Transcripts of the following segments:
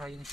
bật thằng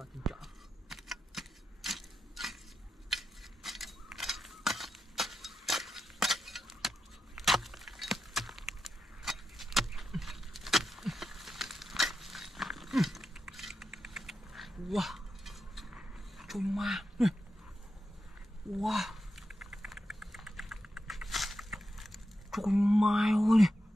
fucking god.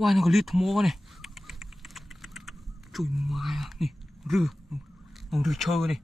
Wow, nó có lít mô này. Trời mái này, Rư. Nó rư chơi này.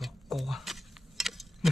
Đó, có à. Nè.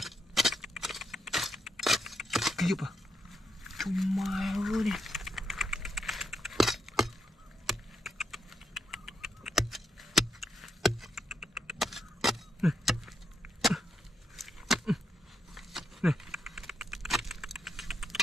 Kiếp à. Trời ma ơi nè.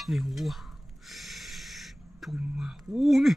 Nè wow Trời ma Ô nè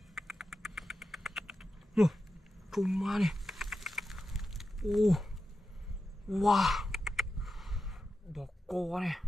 Nè Trời ma nè Ô Wow Đỏ co nè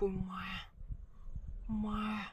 Trời ma Ma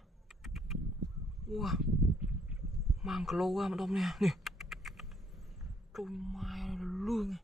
Wow Mang cái lô ra mà đông nè Nè Trời mai luôn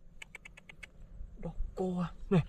đó Đỏ co à. này,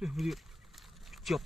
này bây giờ chụp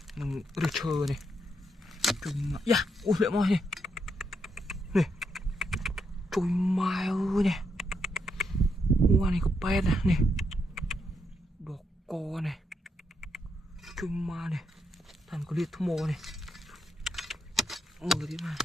được chờ này. Trùng mà dạ ui mẹ moi này. Này trùng mai ơi này. Qua này có pet này này. Đỏ co này. Trùng ma này. Thằng có liệt thô mồ này. Ờ, Ôi đi mà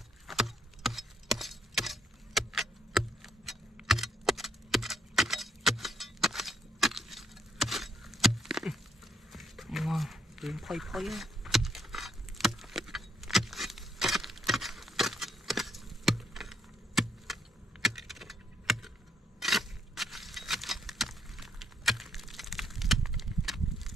点可以，可。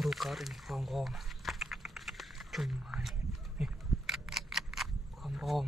องดูการ์ดนี่ความพร้อมจุ่มมานี่ความพร้อม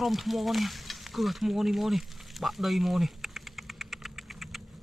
mà Crom thmô nè Cửa thmô này Bạn đây mô này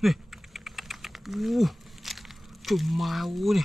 Nè Ú Trời mai ú nè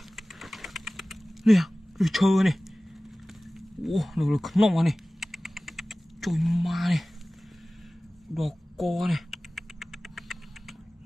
Nè Rồi chơi này Ú Nó là nông này Trời mai này Đỏ co này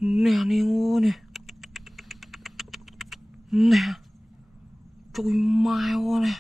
Nè nè ô nè Nè Trời mai ô nè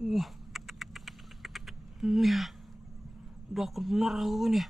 Ủa, Nè đó con nó râu nè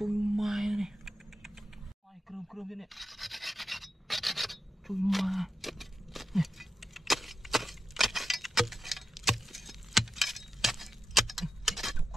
Trời mai nè Ai cơm cơm thế nè Trời mai Nè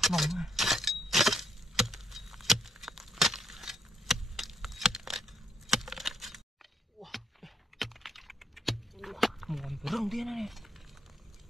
Nóng này mùa này có rừng tiên này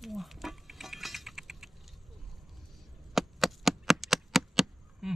Ua. Ừ.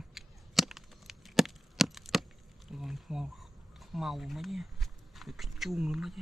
Còn màu màu mấy chứ Được cái chung luôn mấy chứ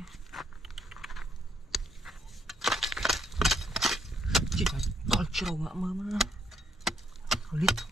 Chỉ là con trâu ngã mơ mà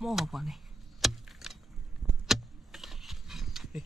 Lít mò vào quả này Đây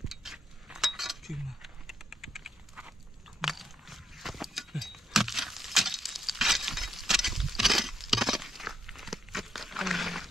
Chuyên mà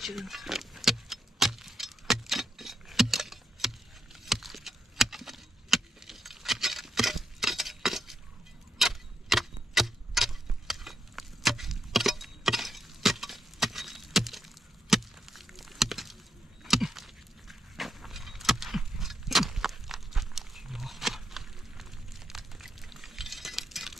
chứ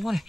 摸嘞。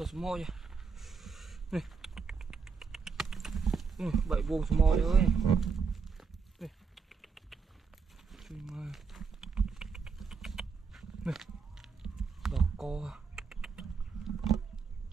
cho số môi này. Ừ, bảy buông số môi nữa này. Này. Đỏ co.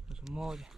Số môi này.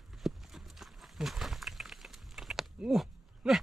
Ô này.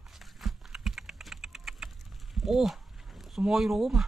Ô số môi rố mà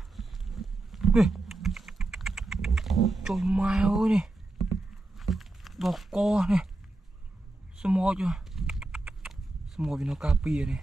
pia này.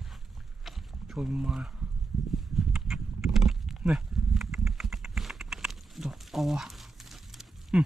Trôi mà. Này. Đỏ co à. ừ.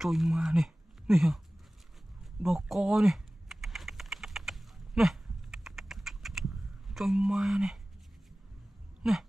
trôi mà này. Này hả, đỏ co này. Này. Trôi mà này. Này.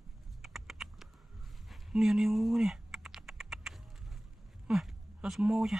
Nè nè nè. Này, nó small chưa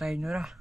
さいのら。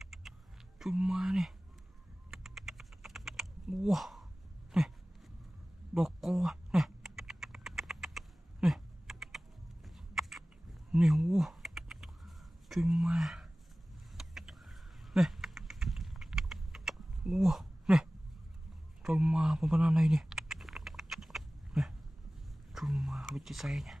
lucu sayangnya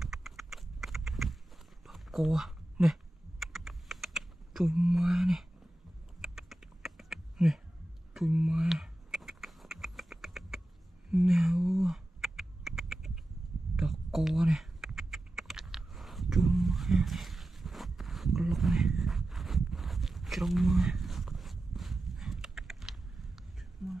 more.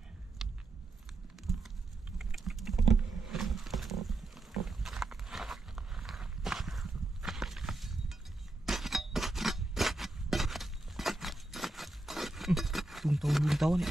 Buntaw-buntaw ni.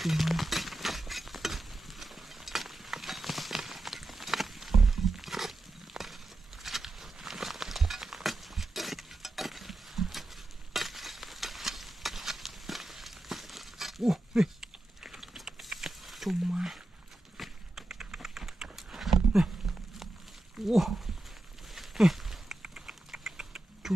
Tingnan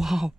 wow.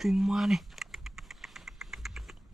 Chui ma này.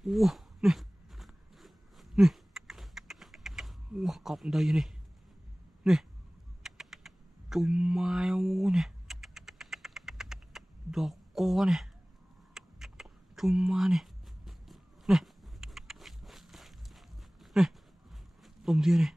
Ua, này. Này. Ua, cọp đây này. Này. Chui ma ô này. Đỏ co này. Chui ma này. Này. Này. Tôm thiên này.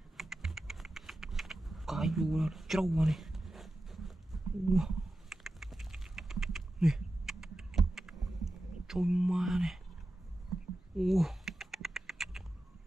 Cái vô trâu này. Ua Chui ma này Ủa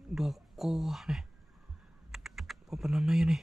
Đỏ co này Có banana này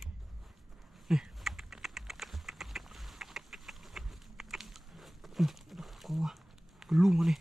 Này Ừ, Đỏ co Belum này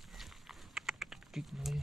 Kịch này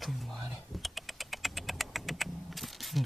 Chui ma này Ừ,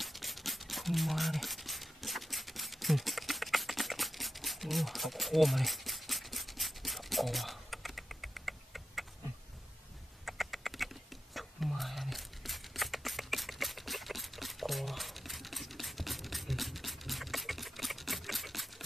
Chui ma này Ừ. Ủa, Đỏ co mà này Đỏ co à Ừ. Chui ma này Đỏ co Ừ.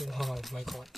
Wow, my god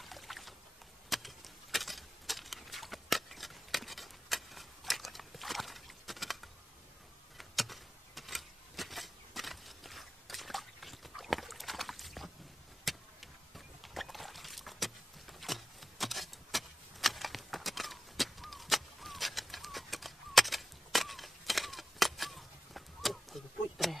Ui, đây nè.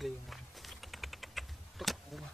liền tức quá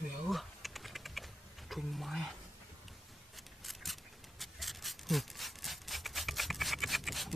Nếu Trung mai ừ.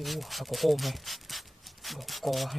Ồ, là có hôm này Đỏ co này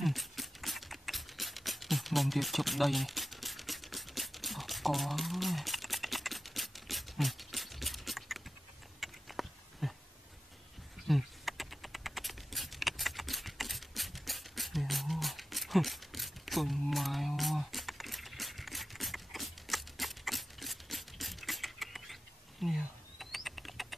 Ừ. Ừ, mông tiệp chụp đầy này. Có.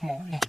Come on, yeah.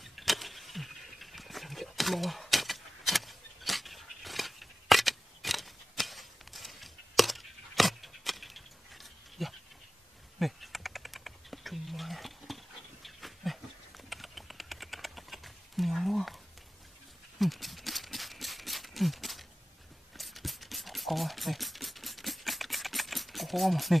おもね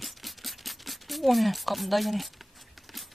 お ne kapdaya nih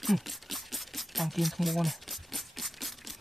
hmm. tangkin semua nih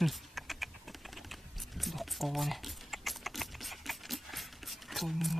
hmm. doko nih Tunggu.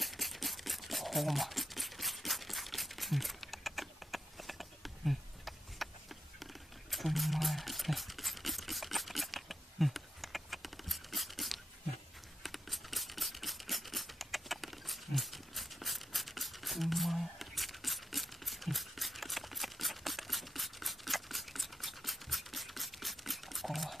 cool.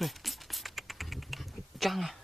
Này Trăng à?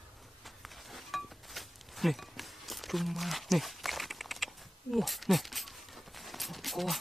Này. Trung ma Này. Ủa Này. Có à?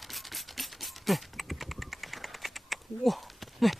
Này. Ủa Này.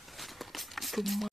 Trung ma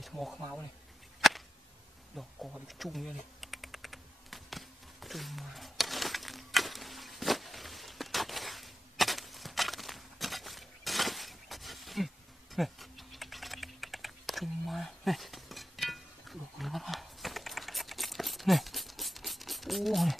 Ngoài này mò máu này. Đỏ có bị như này. Trông mai. Này. Này. Đỏ có. Này. Ủa này.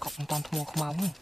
cọc toàn thua máu này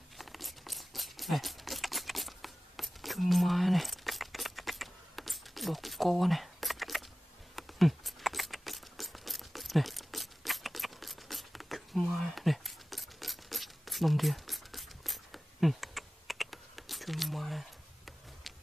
chung mai này độc cô này ừ. này chung mai này đồng tiền ừ. chung mai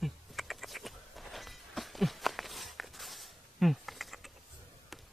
ừ. Ừ. Ừ.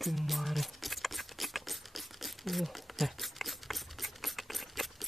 chung mai này Ủa, này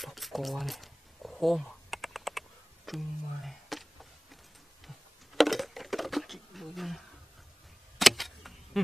độc cô này khô mà chung mai chị đối với ừ.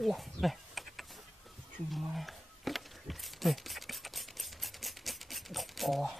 Ủa, này chung mai này Đọc cò.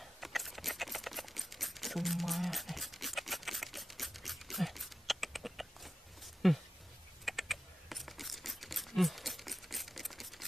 chung này ừ. Ừ.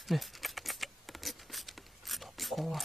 này độc cô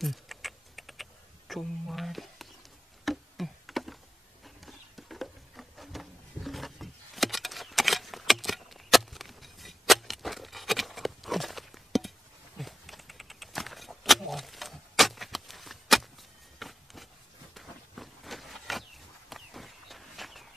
ừ. chung mai ừ. Ôi.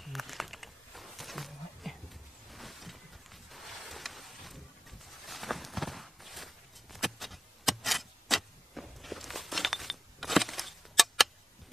Ừ. Chung mai.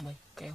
Mây keo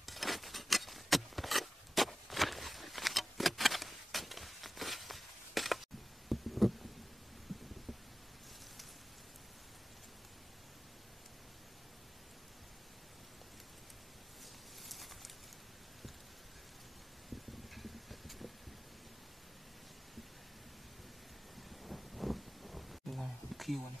ngon kêu này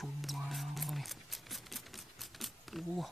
Trung Hoa này Ua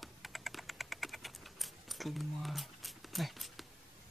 Trung Hoa này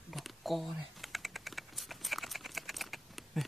đọc co này. Này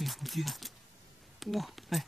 này một kia Ủa? Này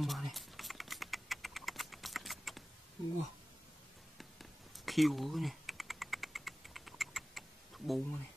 まあねうわ木をね棒もね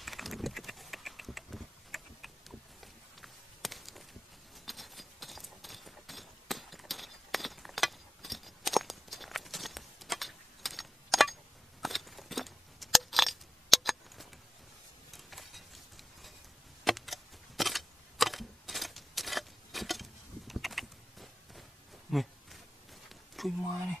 on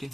qué?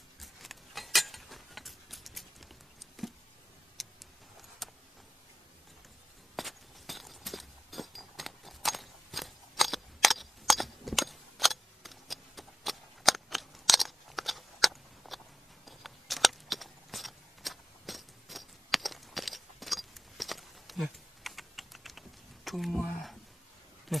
嗯。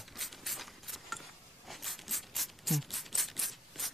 嗯。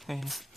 嗯。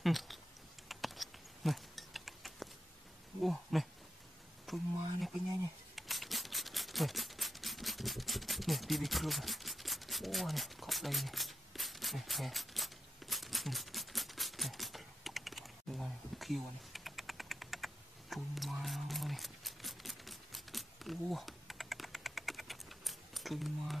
chùm ờ,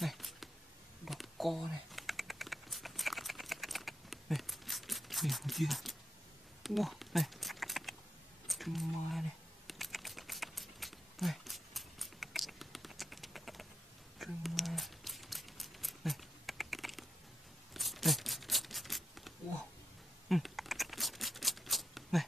này, đọc co này. Này này một kia. Wow này. Chùm này. Này. Chùm này. Này. Wow ừ. này.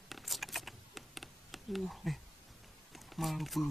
Wow này. Mang vừa.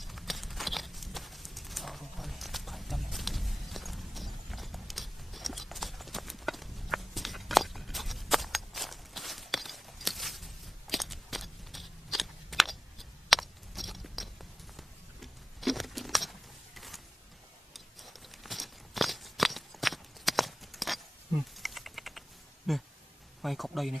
Mày cọc đây này.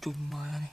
Chùm mai này.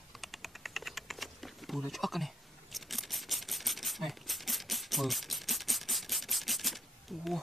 Bùi nó chót cái này. Này. Mờ. Ua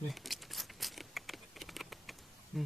Đây. Ừ.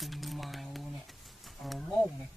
Chùm mai ô này. Nó lông này.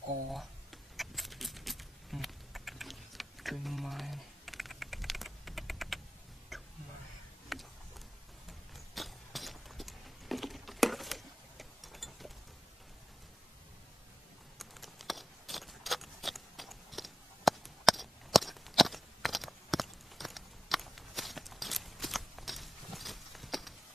Ồ.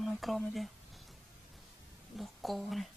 una cromide. Boccone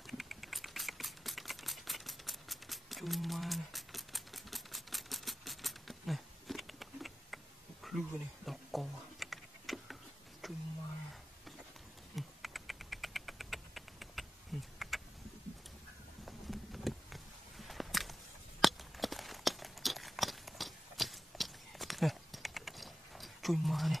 chui ma này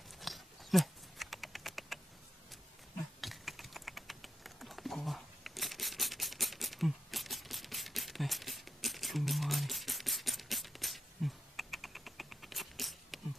này này có ừ. này chui ma này ừ. Ừ.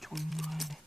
chui ma này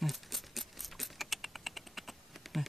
này này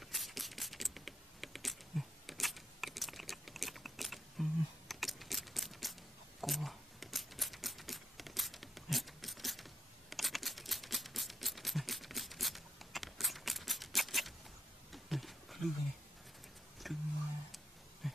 này ừ. có lư này chui ma này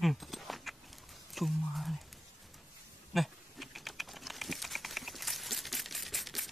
ừ. chui ma này này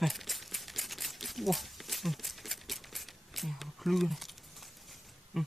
này wow ừ. Nè, lư này ừ.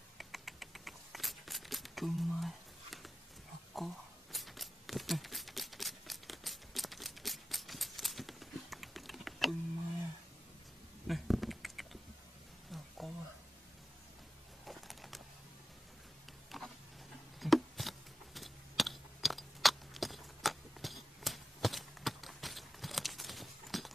chui ma nó có ừ. chui ma này nó có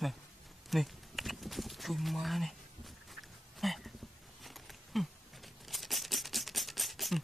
này này chui ma này này ừ. Ừ.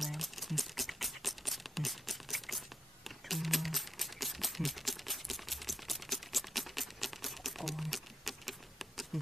này ừ. Ừ. chui ma ừ. con này ừ.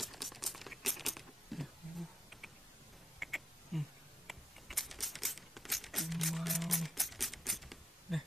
Ừ. Ừ. chui ma này này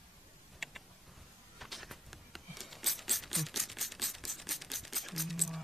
Trung Hoa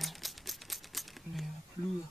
Nè lưa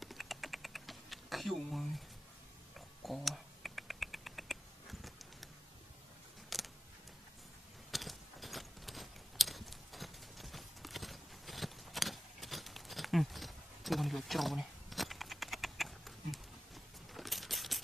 Khiêu mà Có trâu này.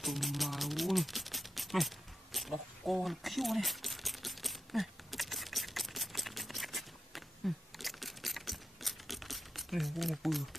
Tùm Tôi mà luôn này Này Nó con khiêu này. Này. Này, vô một bừa.